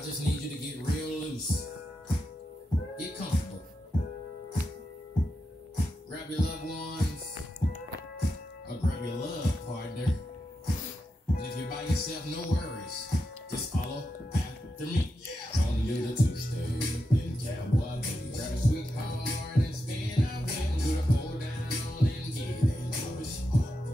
I just need you to get real loose. Get comfortable. Grab your loved ones or grab your love partner. And if you're by yourself, no worries.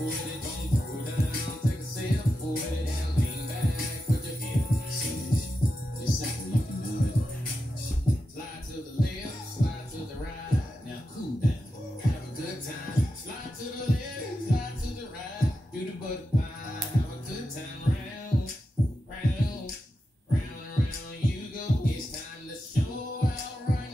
Ooh.